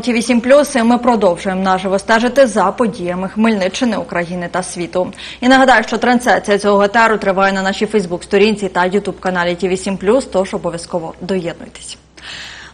каналу ТВ 7 і ми продовжуємо наживо стежити за подіями Хмельниччини, України та світу. І нагадаю, що трансляція цього етеру триває на нашій Фейсбук-сторінці та Ютуб-каналі ТВ 7 тож обов'язково доєднуйтесь.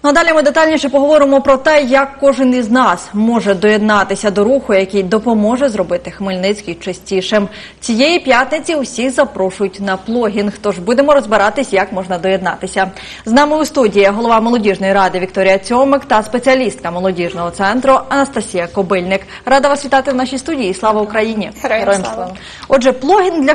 Ну а далі ми детальніше поговоримо про те, як кожен із нас може доєднатися до руху, який допоможе зробити Хмельницький чистішим. Цієї п'ятниці усіх запрошують на плогінг. Тож будемо розбиратись, як можна доєднатися. З нами у студії голова молодіжної ради Вікторія Цьомик та спеціалістка молодіжного центру Анастасія Кобильник. Рада вас вітати в нашій студії. Слава Україні! Героям слава. Отже, плогін для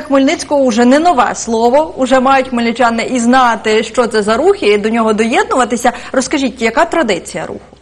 Хмельницького вже не нове слово. Уже мають хмельничани і знати, що це за рух, і до нього доєднуватися. Розкажіть, яка традиція руху?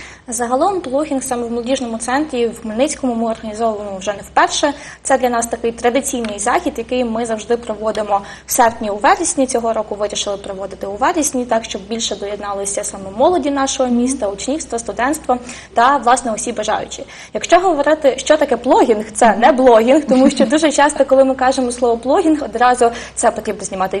Загалом плогінг саме в молодіжному центрі в Хмельницькому ми організовуємо вже не вперше. Це для нас такий традиційний захід, який ми завжди проводимо в серпні у вересні. Цього року вирішили проводити у вересні, так щоб більше доєдналися саме молоді нашого міста, учнівства, студентства та власне усі бажаючі. Якщо говорити, що таке плогінг, це не блогінг, тому що дуже часто, коли ми кажемо слово плогінг, одразу це потрібно знімати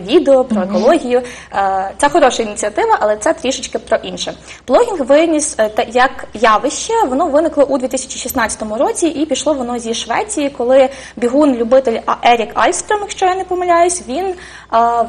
відео про екологію. Е, Це хороша ініціатива, але це трішечки про інше. Плогінг виніс е, та- як явище, воно виникло у 2016 році і пішло воно зі Швеції, коли бігун-любитель Ерік Альстром, якщо я не помиляюсь, він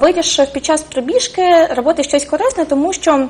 вирішив під час пробіжки робити щось корисне, тому що.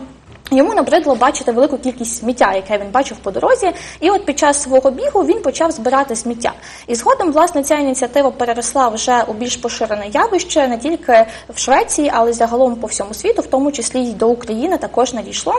Йому набридло бачити велику кількість сміття, яке він бачив по дорозі, і от під час свого бігу він почав збирати сміття. І згодом, власне, ця ініціатива переросла вже у більш поширене явище не тільки в Швеції, але й загалом по всьому світу, в тому числі й до України також надійшло.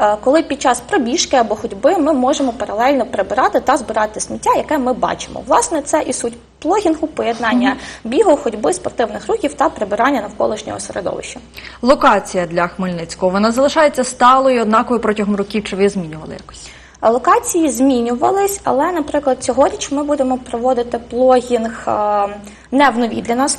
е, Коли під час пробіжки або ходьби ми можемо паралельно прибирати та збирати сміття, яке ми бачимо. Власне, це і суть плогінгу, поєднання бігу, ходьби, спортивних рухів та прибирання навколишнього середовища. Локація для Хмельницького вона залишається сталою, однаковою протягом років, чи ви змінювали якось? Локації змінювались, але, наприклад, цьогоріч ми будемо проводити плогінг е, не в новій для нас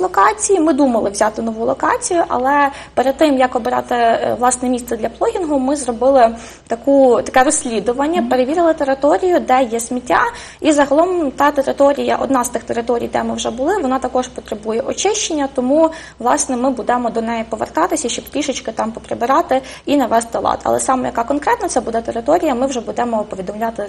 локації. Ми думали взяти нову локацію, але перед тим як обирати е, власне місце для плогінгу, ми зробили таку таке розслідування, перевірили територію, де є сміття, і загалом та територія, одна з тих територій, де ми вже були, вона також потребує очищення. Тому власне ми будемо до неї повертатися, щоб трішечки там поприбирати і навести лад. Але саме яка конкретно це буде територія, ми вже будемо повідомляти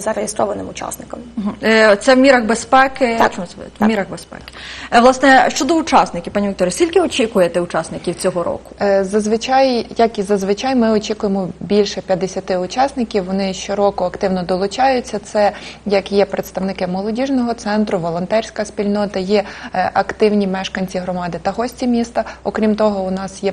зареєстрованим учасникам. Е, Це в мірах безпеки. Так. Чому це в мірах безпеки? Е, Власне, щодо учасників, пані Вікторія, скільки очікуєте учасників цього року? Е, Зазвичай, як і зазвичай, ми очікуємо більше 50 учасників. Вони щороку активно долучаються. Це як є представники молодіжного центру, волонтерська спільнота, є активні мешканці громади та гості міста. Окрім того, у нас є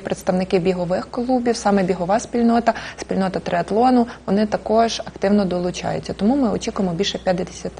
представники бігових клубів, саме бігова спільнота, спільнота триатлону. Вони також активно долучаються. Тому ми очікуємо більше 50.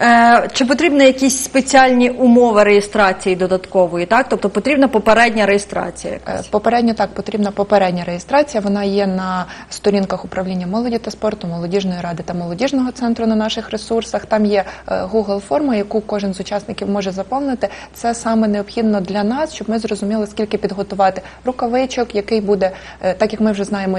Е, Чи потрібні якісь спеціальні умови реєстрації додаткової? Так, тобто потрібна попередня реєстрація. Е, якась? Попередньо так потрібна попередня реєстрація. Вона є на сторінках управління молоді та спорту, молодіжної ради та молодіжного центру на наших ресурсах. Там є е, Google форма, яку кожен з учасників може заповнити. Це саме необхідно для нас, щоб ми зрозуміли, скільки підготувати рукавичок, який буде, так як ми вже знаємо,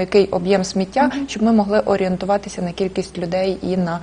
який об'єм сміття, щоб ми могли орієнтуватися на кількість людей і на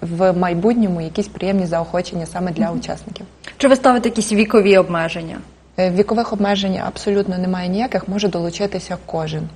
в- майбутньому якісь приємні заохочення саме для учасників. Чи ви ставите якісь вікові обмеження? Е, Вікових обмежень абсолютно немає ніяких, може долучитися кожен.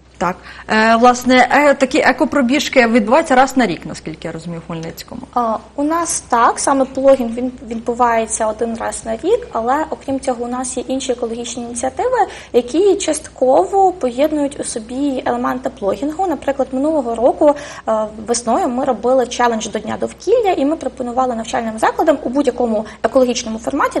Так, е, власне, е, такі екопробіжки відбуваються раз на рік, наскільки я розумію, в Хмельницькому. А, У нас так, саме плогінг він відбувається один раз на рік, але окрім цього, у нас є інші екологічні ініціативи, які частково поєднують у собі елементи плогінгу. Наприклад, минулого року е, весною ми робили челендж до дня довкілля, і ми пропонували навчальним закладам у будь-якому екологічному форматі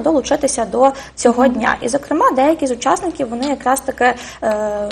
долучитися до цього дня. І, зокрема, деякі з учасників вони якраз таки. е,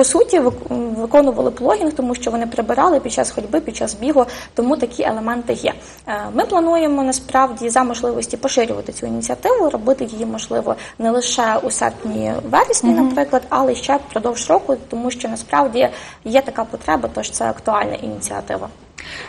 по суті, вик- виконували плогінг, тому що вони прибирали під час ходьби, під час бігу, тому такі елементи є. Е, Ми плануємо насправді за можливості поширювати цю ініціативу, робити її можливо не лише у серпні, вересні, наприклад, але ще впродовж року, тому що насправді є така потреба, тож це актуальна ініціатива.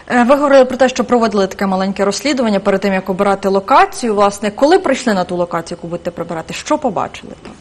Е, Ви говорили про те, що проводили таке маленьке розслідування перед тим, як обирати локацію. Власне, коли прийшли на ту локацію, яку будете прибирати, що побачили там?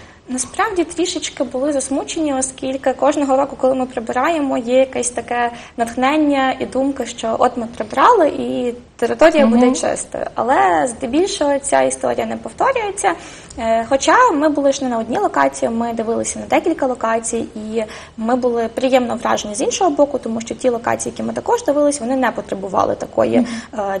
Насправді трішечки були засмучені, оскільки кожного року, коли ми прибираємо, є якесь таке натхнення і думка, що от ми прибрали, і територія буде чистою. Але здебільшого ця історія не повторюється. Е, Хоча ми були ж не на одній локації, ми дивилися на декілька локацій, і ми були приємно вражені з іншого боку, тому що ті локації, які ми також дивилися, вони не потребували такої, е,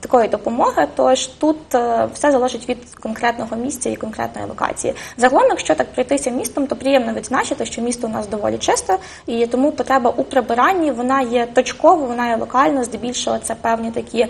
такої допомоги. Тож тут е, все залежить від конкретного місця і конкретної локації. Загалом, якщо так пройтися містом, то приємно відзначити, що місто у нас доволі чисте, і тому потреба у прибиранні вона є точково, вона є локальна. Здебільшого це певні такі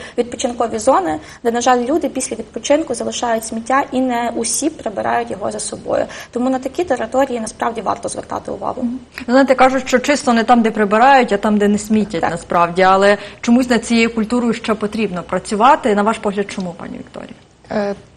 відпочинкові зони, де, на жаль, люди після відпочинку залишають сміття і не усі прибирають його за собою. Тому на такі території насправді варто звертати увагу. Знаєте, кажуть, що чисто не там, де прибирають, а там, де не смітять Так. насправді. Але чомусь над цією культурою ще потрібно працювати. На ваш погляд, чому, пані Вікторія?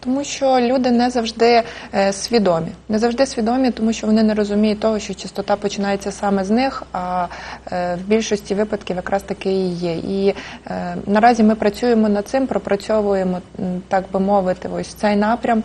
Тому що люди не завжди е, свідомі, не завжди свідомі, тому що вони не розуміють того, що чистота починається саме з них, а е, в більшості випадків якраз таки і є. І е, наразі ми працюємо над цим, пропрацьовуємо, так би мовити, ось цей напрям.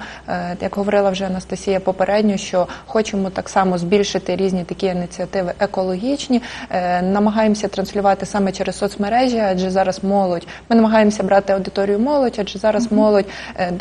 Як говорила вже Анастасія попередньо, що хочемо так само збільшити різні такі ініціативи екологічні, намагаємося транслювати саме через соцмережі, адже зараз молодь. Ми намагаємося брати аудиторію молодь, адже зараз молодь е,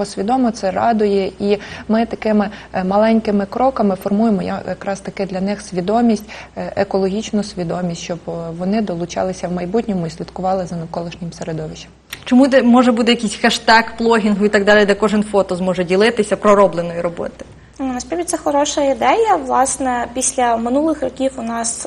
дуже екосвідомо, це радує, і ми такими е, маленькими кроками формуємо я- якраз таки для них свідомість, е, екологічну свідомість, щоб е, вони долучалися в майбутньому і слідкували за навколишнім середовищем. Чому де може буде якийсь хештег плогінгу і так далі, де кожен фото зможе ділитися проробленої роботи? Ну, Насправді це хороша ідея. Власне, після минулих років у нас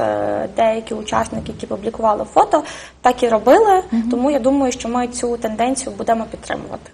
деякі учасники, які публікували фото, так і робили. Тому я думаю, що ми цю тенденцію будемо підтримувати.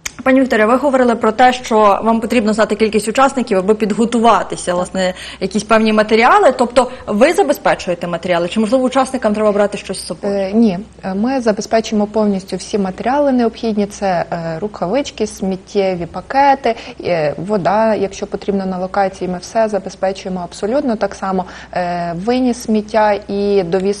Пані Вікторія, ви говорили про те, що вам потрібно знати кількість учасників, аби підготуватися, власне, якісь певні матеріали. Тобто, ви забезпечуєте матеріали, чи можливо учасникам треба брати щось з собою? Е, ні, Е, ми забезпечимо повністю всі матеріали необхідні. Це е, рукавички, сміттєві пакети, е, вода, якщо потрібно на локації. Ми все забезпечуємо абсолютно так само. Е, виніс сміття і довіз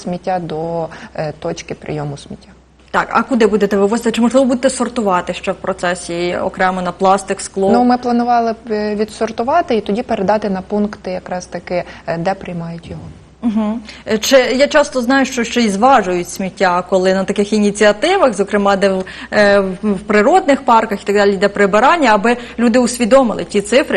сміття до е, точки прийому сміття. Так, а куди будете вивозити? Чи можливо будете сортувати ще в процесі окремо на пластик, скло? Ну, ми планували б, е, відсортувати і тоді передати на пункти, якраз таки, е, де приймають його. Угу. Чи я часто знаю, що ще й зважують сміття, коли на таких ініціативах, зокрема, де в, е, в природних парках і так далі, йде прибирання, аби люди усвідомили ті цифри,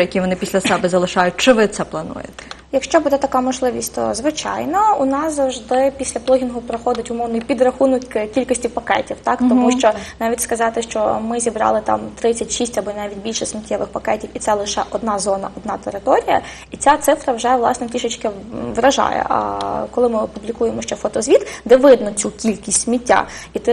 які вони після себе залишають. Чи ви це плануєте? Якщо буде така можливість, то звичайно у нас завжди після плогінгу проходить умовний підрахунок кількості пакетів, так тому що навіть сказати, що ми зібрали там 36 або навіть більше сміттєвих пакетів, і це лише одна зона, одна територія, і ця цифра вже власне трішечки вражає. А коли ми публікуємо ще фотозвіт, де видно цю кількість сміття, і ти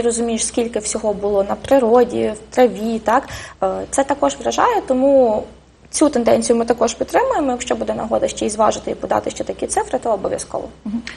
розумієш, скільки всього було на природі, в траві, так е, це також вражає, тому. Цю тенденцію ми також підтримуємо. Якщо буде нагода ще й зважити і подати ще такі цифри, то обов'язково.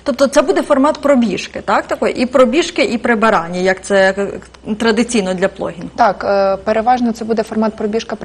Тобто це буде формат пробіжки, так? Такої? І пробіжки, і прибирання, як це е, традиційно для плогінгу. Так, е, переважно це буде формат пробіжка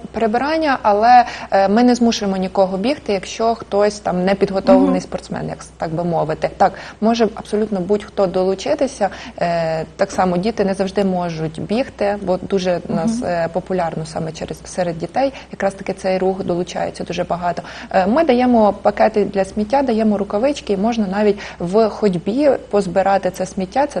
прибирання, але е, ми не змушуємо нікого бігти, якщо хтось там не підготовлений спортсмен, як так би мовити. Так, може абсолютно будь-хто долучитися. Е, Так само діти не завжди можуть бігти, бо дуже у нас е, популярно саме через серед дітей. Якраз таки цей рух долучається дуже багато. Е, Ми даємо пакети для сміття, даємо рукавички, і можна навіть в ходьбі позбирати це сміття. Це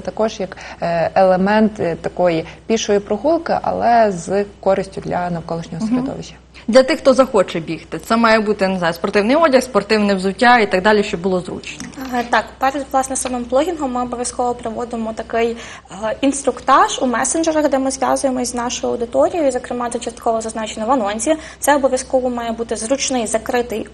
також як е, елемент е, такої пішої прогулки, але з користю для навколишнього середовища. Для тих, хто захоче бігти, це має бути не знаю, спортивний одяг, спортивне взуття і так далі, щоб було зручно. Е, Так, перед власне самим блогінгом ми обов'язково проводимо такий е, інструктаж у месенджерах, де ми зв'язуємось з нашою аудиторією. Зокрема, це частково зазначено в анонсі. Це обов'язково має бути зручний закритий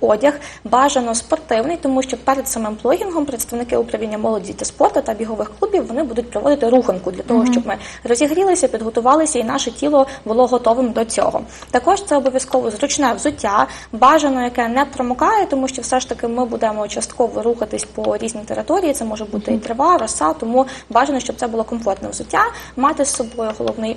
одяг, бажано спортивний, тому що перед самим блогінгом представники управління молоді та спорту та бігових клубів вони будуть проводити руханку для того, щоб ми розігрілися, підготувалися, і наше тіло було готовим до цього. Також це обов'язково зручне взуття, бажано, яке не промокає, тому що все ж таки ми будемо частково рухатись по різній території. Це може бути і трава, роса, тому бажано, щоб це було комфортне взуття. Мати з собою головний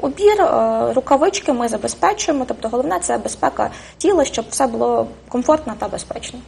убір, е, рукавички ми забезпечуємо. Тобто, головне це безпека тіла, щоб все було комфортно та безпечно.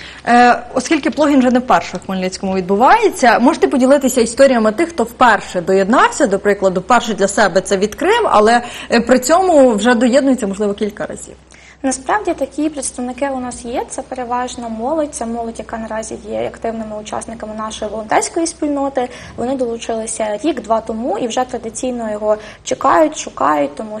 Е, оскільки плогін вже не вперше в Хмельницькому відбувається, можете поділитися історіями тих, хто вперше доєднався, до прикладу, перше для себе це відкрив, але е, при цьому вже доєднується, можливо, кілька разів. Насправді такі представники у нас є. Це переважно молодь. Це молодь, яка наразі є активними учасниками нашої волонтерської спільноти. Вони долучилися рік-два тому і вже традиційно його чекають, шукають, тому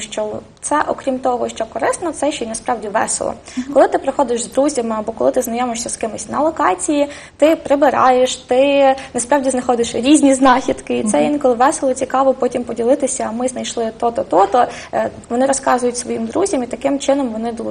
що це, окрім того, що корисно, це ще й насправді весело. Коли ти приходиш з друзями або коли ти знайомишся з кимось на локації, ти прибираєш, ти насправді знаходиш різні знахідки, і це інколи весело, цікаво потім поділитися. Ми знайшли то-то, то-то. Е, Вони розказують своїм друзям, і таким чином вони долучаються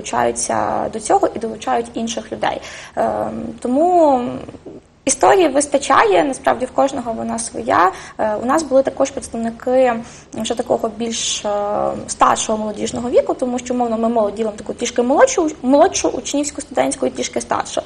до цього і долучають інших людей. Е, Тому Історії вистачає, насправді в кожного вона своя. Е, У нас були також представники вже такого більш е, старшого молодіжного віку, тому що мовно ми молодь таку трішки молодшу, молодшу учнівську студентську і трішки старшу.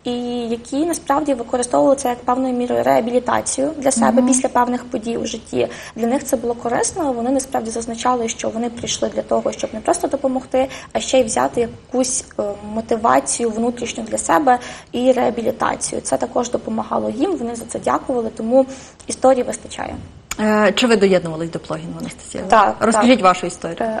І які насправді використовували це як певною мірою реабілітацію для себе після певних подій у житті. Для них це було корисно. Вони насправді зазначали, що вони прийшли для того, щоб не просто допомогти, а ще й взяти якусь е, мотивацію внутрішню для себе і реабілітацію. Це також допомагало їм. Вони за це дякували, тому історії вистачає. Е, Чи ви доєднувались до плогінгу, Анастасія? Так, Розкажіть так. вашу історію. Е,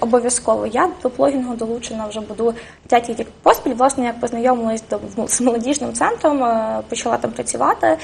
Обов'язково я до плогінгу долучена вже буду п'ять рік поспіль. Власне, як познайомилась до з молодіжним центром, е, почала там працювати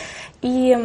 і.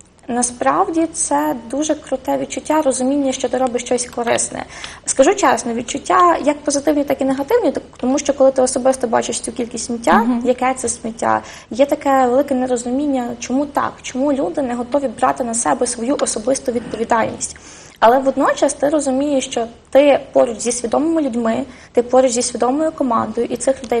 Насправді це дуже круте відчуття, розуміння, що ти робиш щось корисне. Скажу чесно, відчуття як позитивні, так і негативні, тому що коли ти особисто бачиш цю кількість сміття, яке це сміття, є таке велике нерозуміння, чому так, чому люди не готові брати на себе свою особисту відповідальність. Але водночас ти розумієш, що ти поруч зі свідомими людьми, ти поруч зі свідомою командою, і цих людей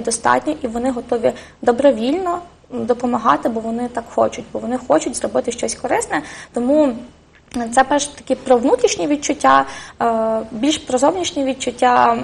достатньо, і вони готові добровільно допомагати, бо вони так хочуть, бо вони хочуть зробити щось корисне. Тому це перш таки про внутрішні відчуття, е, більш про зовнішні відчуття.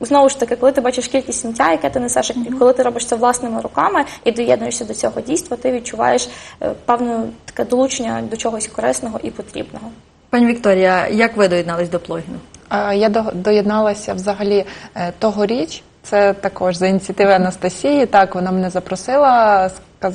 Знову ж таки, коли ти бачиш кількість сміття, яке ти несеш, і коли ти робиш це власними руками і доєднуєшся до цього дійства, ти відчуваєш е, певне таке долучення до чогось корисного і потрібного. Пані Вікторія, як ви доєднались до плогінгу? Е, Я до- доєдналася взагалі е, тогоріч. Це також за ініціативи Анастасії. Так, вона мене запросила,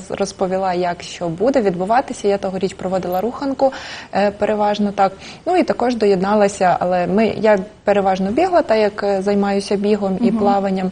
розповіла, як що буде відбуватися. Я тогоріч проводила руханку е, переважно так. Ну і також доєдналася, але ми я переважно бігла, так як е, займаюся бігом і плаванням.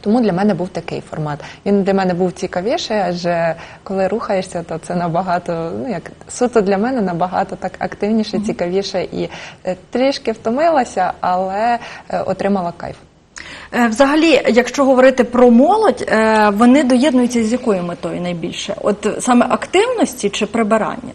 Тому для мене був такий формат. Він для мене був цікавіший, адже коли рухаєшся, то це набагато, ну як суто для мене набагато так активніше, цікавіше і е, трішки втомилася, але отримала кайф. Е, Взагалі, якщо говорити про молодь, е, вони доєднуються з якою метою найбільше? От саме активності чи прибирання?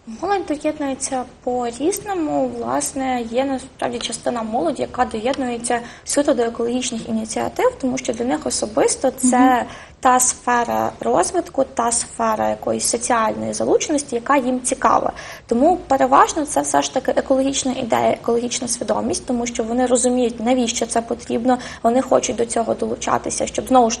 Молодь доєднується по різному. Власне, є насправді частина молоді, яка доєднується суто до екологічних ініціатив, тому що для них особисто це та сфера розвитку, та сфера якоїсь соціальної залученості, яка їм цікава. Тому переважно це все ж таки екологічна ідея, екологічна свідомість, тому що вони розуміють, навіщо це потрібно. Вони хочуть до цього долучатися, щоб знову ж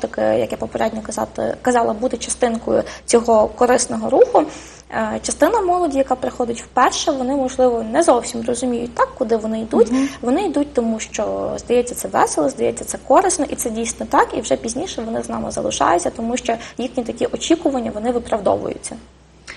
таки, як я попередньо казати, казала, бути частинкою цього корисного руху. Е, Частина молоді, яка приходить вперше, вони можливо не зовсім розуміють так, куди вони йдуть. Вони йдуть, тому що здається, це весело, здається, це корисно, і це дійсно так. І вже пізніше вони з нами залишаються, тому що їхні такі очікування вони виправдовуються.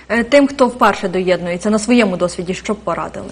Е, Тим, хто вперше доєднується на своєму досвіді, що б порадили?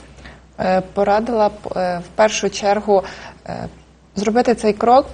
Е, Порадила б в першу чергу зробити цей крок,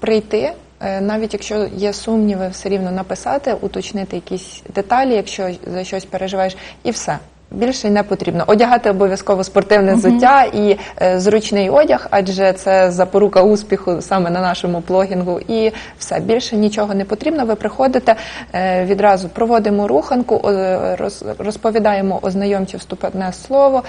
прийти. Е, Навіть якщо є сумніви, все рівно написати, уточнити якісь деталі, якщо за щось переживаєш, і все. Більше й не потрібно. Одягати обов'язково спортивне взуття і е, зручний одяг, адже це запорука успіху саме на нашому плогінгу. І все більше нічого не потрібно. Ви приходите е, відразу, проводимо руханку, о, роз- розповідаємо ознайомче вступне слово,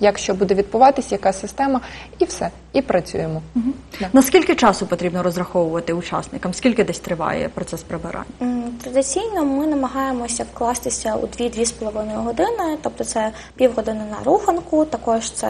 як що буде відбуватись, яка система, і все. І працюємо. Да. Наскільки часу потрібно розраховувати учасникам? Скільки десь триває процес прибирання? Традиційно ми намагаємося вкластися у 2-2,5 години, тобто це півгодини на руханку, також це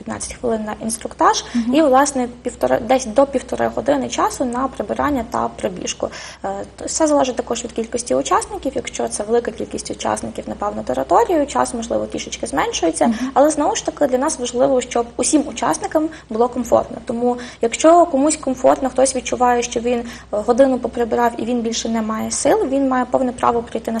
10-15 хвилин на інструктаж, і власне півтора десь до півтори години часу на прибирання та пробіжку. Е, Все залежить також від кількості учасників. Якщо це велика кількість учасників на певну територію, час можливо трішечки зменшується, але знову ж таки для нас важливо, щоб усім учасникам було комфортно. Тому, якщо комусь комфортно, хтось відчуває, що він е, годину поприбирав і він більше не має сил, він має повне право прийти на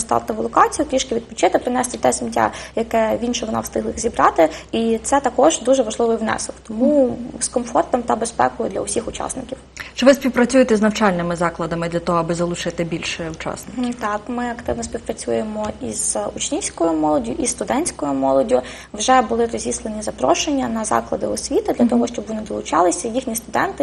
стартову локацію, трішки відпочити, принести те сміття, яке він інше вона встигла їх зібрати, і це також дуже важливий внесок. Тому з комфортом та безпекою для усіх учасників. Чи ви співпрацюєте з навчальними закладами для того, аби залучити більше учасників? Так, ми активно співпрацюємо із учнівською молоддю і студентською молоддю. Вже були розіслані запрошення на заклади освіти для того, щоб вони долучалися. Їхні студенти,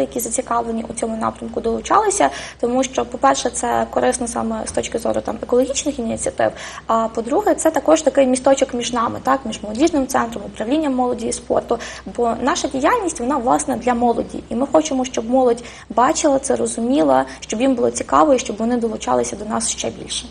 які зацікавлені у цьому напрямку, долучалися, тому що, по-перше, це корисно саме з точки зору там екологічних ініціатив. А по-друге, це також такий місточок між нами, так між молодіжним центром, управлінням молоді і спорту. Бо наша діяльність вона власне для молоді, і ми хочемо, щоб молодь бачила це, розуміла, щоб їм було цікаво і щоб вони долучалися до нас ще більше.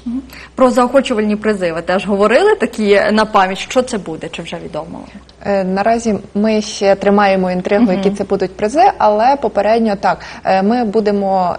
Про заохочувальні призи ви теж говорили такі на пам'ять. Що це буде? Чи вже відомо? Е, Наразі ми ще тримаємо інтригу, які це будуть призи, але попередньо так е, ми будемо.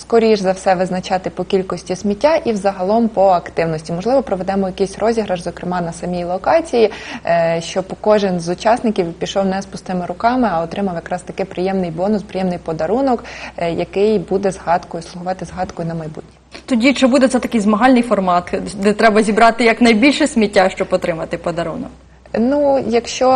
Скоріш за все визначати по кількості сміття і взагалом по активності. Можливо, проведемо якийсь розіграш, зокрема на самій локації, е, щоб кожен з учасників пішов не з пустими руками, а отримав якраз таки приємний бонус, приємний подарунок, е, який буде згадкою, слугувати згадкою на майбутнє. Тоді чи буде це такий змагальний формат, де треба зібрати якнайбільше сміття, щоб отримати подарунок? Ну, якщо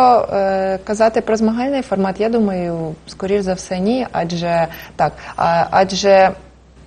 е, казати про змагальний формат, я думаю, скоріш за все, ні, адже так, а, адже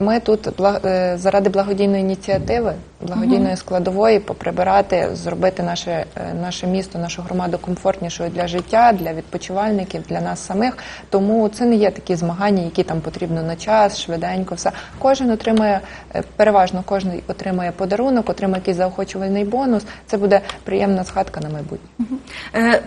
ми тут е, заради благодійної ініціативи, благодійної складової поприбирати, зробити наше, е, наше місто, нашу громаду комфортнішою для життя, для відпочивальників, для нас самих. Тому це не є такі змагання, які там потрібно на час, швиденько, все. Кожен отримує е, переважно, кожен отримує подарунок, отримує якийсь заохочувальний бонус. Це буде приємна згадка на майбутнє.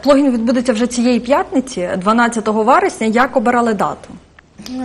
Плогін відбудеться вже цієї п'ятниці, 12 вересня. Як обирали дату?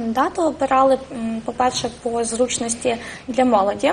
Дату обирали, по-перше, по зручності для молоді.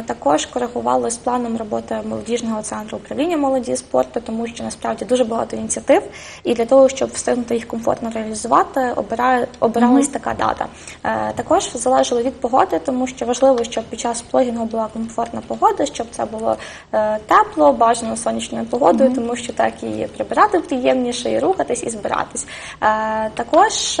Також коригували з планом роботи молодіжного центру управління молоді і спорту, тому що насправді дуже багато ініціатив, і для того, щоб встигнути їх комфортно реалізувати, обирає, обиралась така дата. Е, Також залежало від погоди, тому що важливо, щоб під час плогінгу була комфортна погода, щоб це було е, тепло, бажано сонячною погодою, тому що так і прибирати приємніше, і рухатись, і збиратись. Е, Також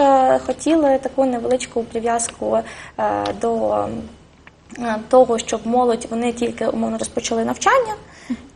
хотіли таку невеличку прив'язку до того, щоб молодь вони тільки умовно розпочали навчання,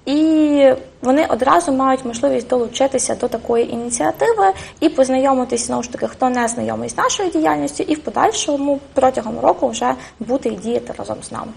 і вони одразу мають можливість долучитися до такої ініціативи і познайомитись знову ж таки, хто не знайомий з нашою діяльністю, і в подальшому протягом року вже бути і діяти разом з нами.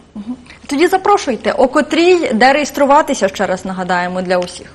Тоді запрошуйте, о котрій, де реєструватися, ще раз нагадаємо для усіх.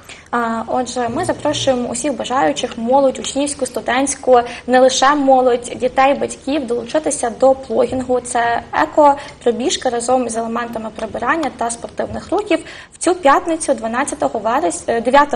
Отже, ми запрошуємо усіх бажаючих молодь, учнівську, студентську, не лише молодь, дітей, батьків долучитися до плогінгу. Це еко-пробіжка разом із елементами прибирання та спортивних рухів в цю п'ятницю, 12 вересня, 9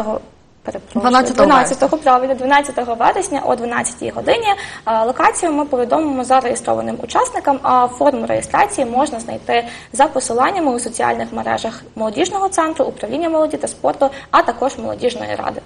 Перепрошую, 12 12 правильно, 12 вересня о 12 годині. Е, Локацію ми повідомимо зареєстрованим учасникам, а форму реєстрації можна знайти за посиланнями у соціальних мережах молодіжного центру, управління молоді та спорту, а також молодіжної ради.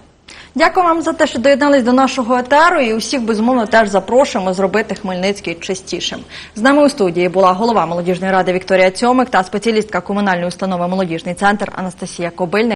Дякую вам за те, що доєднались до нашого етеру, і усіх безумовно теж запрошуємо зробити Хмельницький чистішим. З нами у студії була голова молодіжної ради Вікторія Цьомик та спеціалістка комунальної установи Молодіжний центр Анастасія Кобильник.